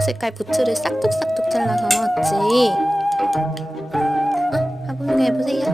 색깔 부츠를 싹둑싹둑 잘라서 넣었지. 어? 한번 해보세요.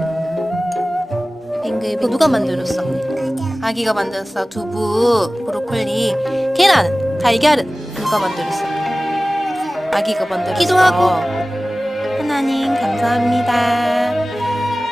뱅글뱅글. 누가 만들었어? 아기가 만들었어. 두부, 브로콜리, 계란, 달걀은 누가 만들었어? 아기가 만들었어. 기도하고 하나님 감사합니다.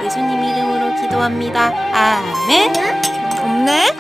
예수님 이름으로 기도합니다. 아멘. 없네?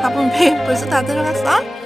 밥은 배 벌써 다 들어갔어?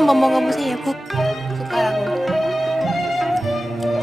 한번 먹어보세요. 국. 숟가락으로.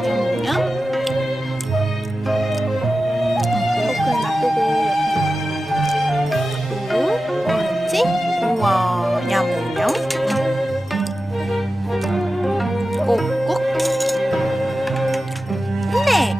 잠깐만요. 포크는 놔두고 국, 오렌지. 우와, 냠냠. 꼭꼭. 네.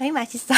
아이 맛있어.